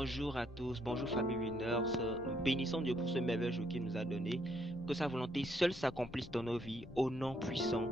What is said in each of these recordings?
Bonjour à tous, bonjour famille Winners. Nous bénissons Dieu pour ce merveilleux jour qu'il nous a donné. Que sa volonté seule s'accomplisse dans nos vies au nom puissant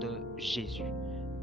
de Jésus.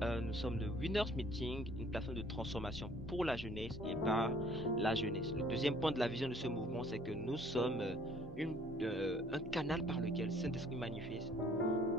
Euh, nous sommes le Winners Meeting, une plateforme de transformation pour la jeunesse et par la jeunesse. Le deuxième point de la vision de ce mouvement, c'est que nous sommes euh, euh, un canal par lequel Saint-Esprit manifeste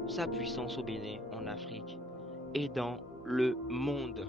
sa puissance au Bénin, en Afrique et dans le monde.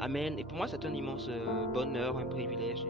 Amen. Et pour moi, c'est un immense bonheur, un privilège,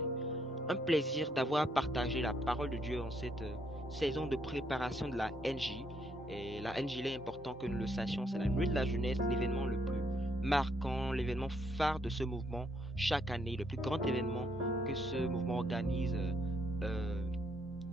un plaisir d'avoir partagé la parole de Dieu en cette euh, saison de préparation de la NJ. Et la NJ, il est important que nous le sachions, c'est la nuit de la jeunesse, l'événement le plus marquant, l'événement phare de ce mouvement chaque année, le plus grand événement que ce mouvement organise euh,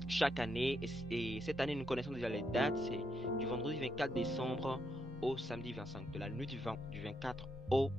chaque année. Et, et, cette année, nous connaissons déjà les dates, c'est du vendredi 24 décembre au samedi 25, de la nuit du, 20, du 24 au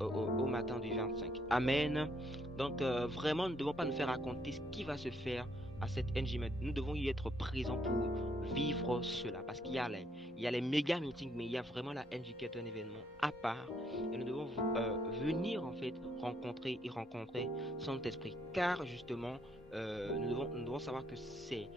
au, au, matin du 25. Amen. Donc euh, vraiment, nous ne devons pas nous faire raconter ce qui va se faire à cette NG. Nous devons y être présents pour vivre cela. Parce qu'il y, a les, il y a les méga meetings, mais il y a vraiment la NG qui est un événement à part. Et nous devons euh, venir en fait rencontrer et rencontrer son esprit. Car justement, euh, nous, devons, savoir que c'est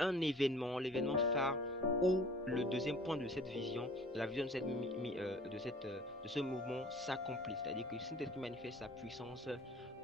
un événement, l'événement phare où le deuxième point de cette vision, la vision de, cette, ce mouvement s'accomplit. C'est-à-dire que Saint-Esprit manifeste sa puissance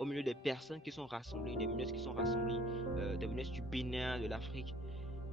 au milieu des personnes qui sont rassemblées, des minutes qui sont rassemblées, euh, des minutes du Bénin, de l'Afrique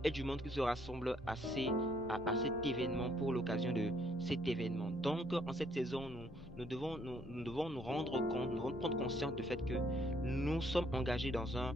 et du monde qui se rassemble à, à, cet événement pour l'occasion de cet événement. Donc, en cette saison, nous, devons, nous, rendre compte, nous devons prendre conscience du fait que nous sommes engagés dans un,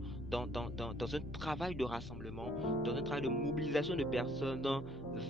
travail de rassemblement, dans un travail de mobilisation de personnes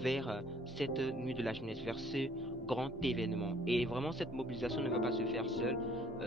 vers cette nuit de la jeunesse, vers ce grand événement. Et vraiment, cette mobilisation ne va pas se faire seule.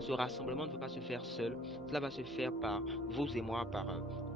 Ce rassemblement ne va pas se faire seul. Cela va se faire par vous et moi, par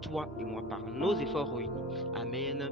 toi et moi, par nos efforts réunis. Amen.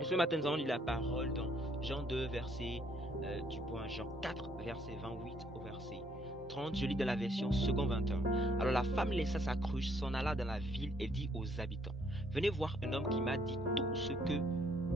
Et ce matin, nous allons lire la parole dans Jean 2, verset euh, du point Jean 4, verset 28 au verset 30. Je lis dans la version second 21. Alors la femme laissa sa cruche, s'en alla dans la ville et dit aux habitants Venez voir un homme qui m'a dit tout ce que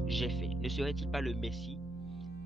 j'ai fait. Ne serait-il pas le Messie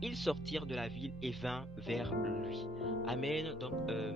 Ils sortirent de la ville et vinrent vers lui. Amen. Donc, euh,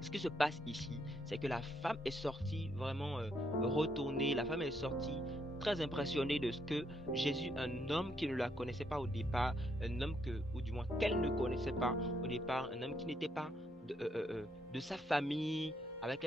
ce qui se passe ici, c'est que la femme est sortie vraiment euh, retournée, la femme est sortie très impressionnée de ce que Jésus, un homme qui ne la connaissait pas au départ, un homme que, ou du moins qu'elle ne connaissait pas au départ, un homme qui n'était pas de, euh, sa famille, avec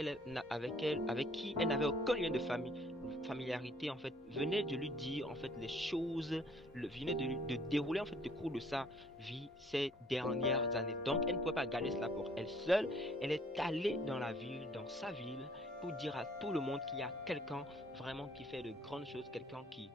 qui elle n'avait aucun lien de famille, familiarité en fait venait de lui dire en fait les choses le, venait de, dérouler en fait le cours de sa vie ces dernières années. Donc elle ne pouvait pas garder cela pour elle seule. Elle est allée dans la ville dans sa ville pour dire à tout le monde qu'il y a quelqu'un vraiment qui fait de grandes choses quelqu'un qui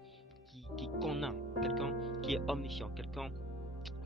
qui, qui connaît quelqu'un qui est omniscient quelqu'un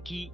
qui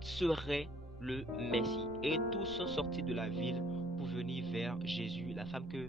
serait le Messie. Et tous sont sortis de la ville pour venir vers Jésus la femme que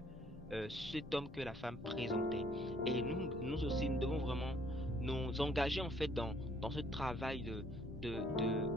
euh, cet homme que la femme présentait. Et nous, nous aussi, nous devons vraiment nous engager en fait dans, dans ce travail de, de,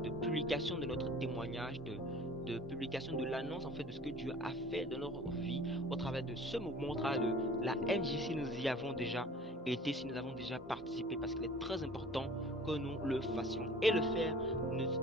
de, publication de notre témoignage, de, de publication de l'annonce en fait de ce que Dieu a fait dans notre vie au travers de ce mouvement, au travers de la MJ si nous y avons déjà été, si nous avons déjà participé, parce qu'il est très important que nous le fassions. Et le faire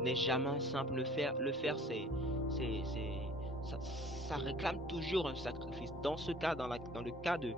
n'est jamais simple. Le faire, le faire c'est, ça, réclame toujours un sacrifice. Dans ce cas, dans, la, dans le cas de,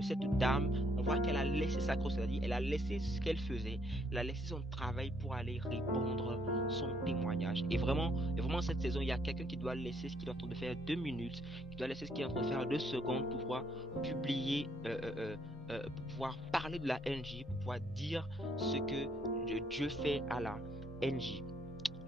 cette dame, on voit qu'elle a laissé sa croix, c'est-à-dire elle a laissé ce qu'elle faisait, elle a laissé son travail pour aller répondre son témoignage. Et vraiment, vraiment cette saison, il y a quelqu'un qui doit laisser ce qu'il est en train de faire deux minutes, qui doit laisser ce qu'il est en train de faire deux secondes pour pouvoir publier, euh, euh, euh, pour pouvoir parler de la NJ, pour pouvoir dire ce que Dieu fait à la NJ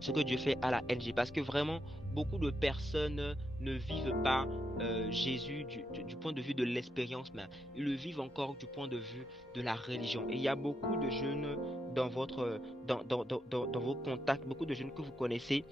ce que Dieu fait à la NG. Parce que vraiment, beaucoup de personnes ne vivent pas euh, Jésus du, point de vue de l'expérience, mais ils le vivent encore du point de vue de la religion. Et il y a beaucoup de jeunes dans, votre, dans, dans, dans, dans vos contacts, beaucoup de jeunes que vous connaissez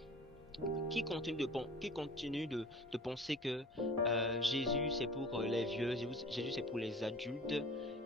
qui continue de, qui de, penser que euh, Jésus c'est pour les vieux, Jésus c'est pour les adultes.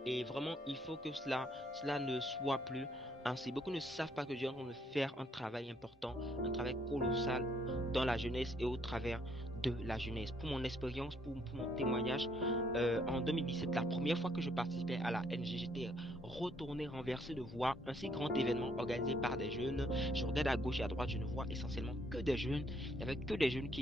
Et vraiment, il faut que cela, cela ne soit plus ainsi. Beaucoup ne savent pas que Dieu est en train de faire un travail important, un travail colossal dans la jeunesse et au travers de la jeunesse. Pour mon expérience, pour, mon témoignage, euh, en 2017, la première fois que je participais à la NG, j'étais retourné renversé de voir un si grand événement organisé par des jeunes. Je regarde à gauche et à droite, je ne vois essentiellement que des jeunes. Il n'y avait que des jeunes qui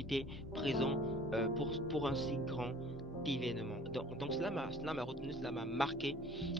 étaient présents euh, pour, pour un si grand événement. Donc, cela m'a retenu, cela m'a marqué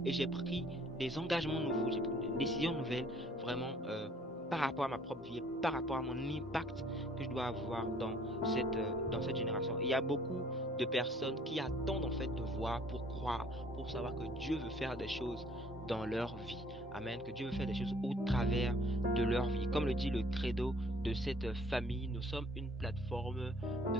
et j'ai pris des engagements nouveaux, j'ai pris des décisions nouvelles vraiment euh, par rapport à ma propre vie, par rapport à mon impact que je dois avoir dans cette, euh, dans cette génération. il y a beaucoup de personnes qui attendent en fait de voir pour croire, pour savoir que Dieu veut faire des choses dans leur vie. Amen. Que Dieu veut faire des choses au travers de leur vie. Comme le dit le credo de cette famille, nous sommes une plateforme de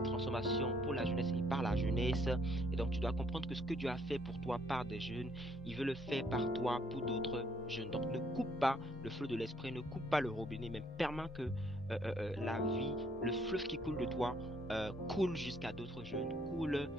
transformation pour la jeunesse et par la jeunesse. Et donc tu dois comprendre que ce que Dieu a fait pour toi par des jeunes, il veut le faire par toi pour d'autres jeunes. Donc ne coupe pas le flot de l'esprit, ne coupe pas le robinet, mais permets que euh, euh, euh, la vie, le fleuve qui coule de toi, coule jusqu'à d'autres jeunes, coule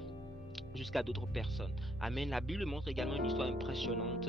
jusqu'à d'autres personnes. Amen. La Bible montre également une histoire impressionnante,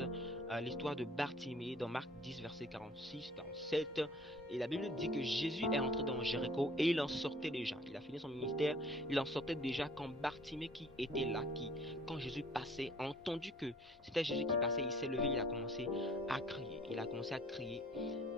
euh, l'histoire de Bartimée dans Marc 10, verset 46, 47. Et la Bible dit que Jésus est entré dans Jéricho et il en sortait déjà. Il a fini son ministère, il en sortait déjà quand Bartimée qui était là, qui, quand Jésus passait, entendu que c'était Jésus qui passait, il s'est levé, il a commencé à crier. Il a commencé à crier.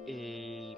Et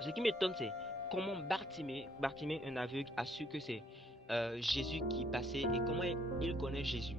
ce qui m'étonne, c'est comment Bartimée, Bartimée, un aveugle, a su que c'est euh, Jésus qui passait et comment il connaît Jésus.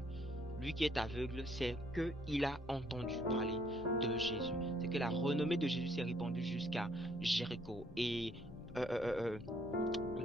Lui qui est aveugle, c'est qu'il a entendu parler de Jésus. C'est que la renommée de Jésus s'est répandue jusqu'à Jéricho. Et euh,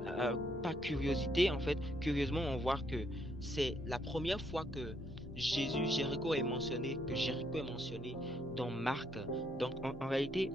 euh, par curiosité, en fait, curieusement, on voit que c'est la première fois que Jésus, Jéricho est mentionné, que Jéricho est mentionné dans Marc. Donc en réalité,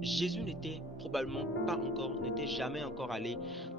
Jésus n'était probablement pas encore, n'était jamais encore allé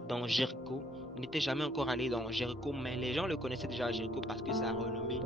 dans Jéricho, n'était jamais encore allé dans Jéricho, mais les gens le connaissaient déjà à Jéricho parce que sa renommée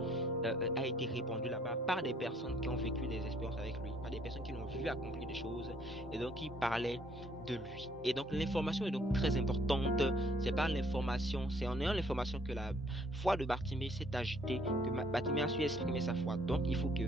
euh, euh, a été répandue là-bas par des personnes qui ont vécu des expériences avec lui, par des personnes qui l'ont vu accomplir des choses et donc qui parlaient de lui. Et donc l'information est donc très importante. C'est par l'information, c'est en ayant l'information que la foi de Bartimée s'est agitée, que Bartimée a su exprimer sa foi. Donc il faut que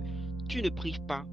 tu ne prives pas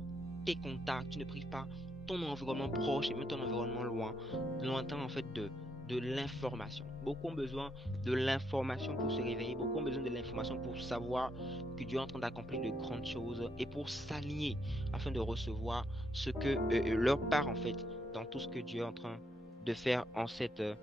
tes contacts, tu ne prives pas ton environnement proche et même ton environnement loin, lointain en fait de, de l'information. Beaucoup besoin de l'information pour se réveiller, beaucoup besoin de l'information pour savoir que Dieu est en train d'accomplir de grandes choses et pour s'aligner afin de recevoir ce que euh, euh, leur part en fait dans tout ce que Dieu est en train de faire en cette euh,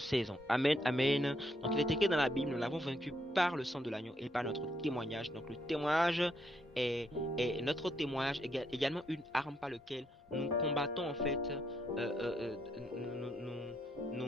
saison. Amen, amen. Donc il est écrit dans la Bible, nous l'avons vaincu par le sang de l'agneau et par notre témoignage. Donc le témoignage est, notre témoignage également une arme par laquelle nous combattons en fait, euh, euh, euh, nous,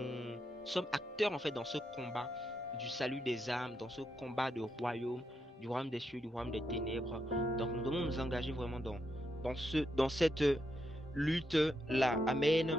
sommes acteurs en fait dans ce combat du salut des âmes, dans ce combat de royaume, du royaume des cieux, du royaume des ténèbres. Donc nous devons nous engager vraiment dans, dans, ce, dans cette lutte là. Amen.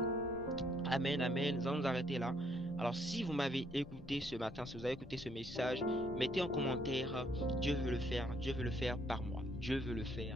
Amen, amen. Nous allons nous arrêter là. Alors si vous m'avez écouté ce matin, si vous avez écouté ce message, mettez en commentaire, Dieu veut le faire, Dieu veut le faire par moi, Dieu veut le faire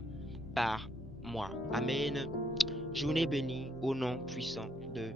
par moi. Amen. Journée bénie au nom puissant de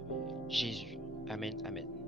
Jésus. Amen, amen.